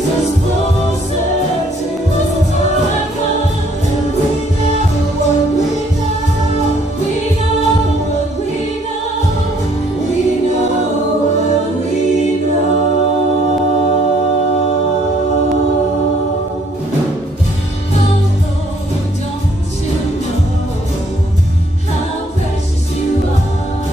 Jesus, Lord.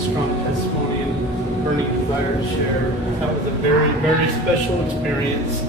strong testimony and burning desire to share. That was a very, very special experience.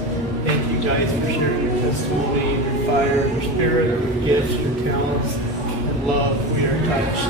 Thank you guys for sharing your testimony, your fire, your spirit, your gifts, your talents, and love. We are touched.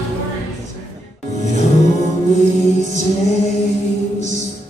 It only takes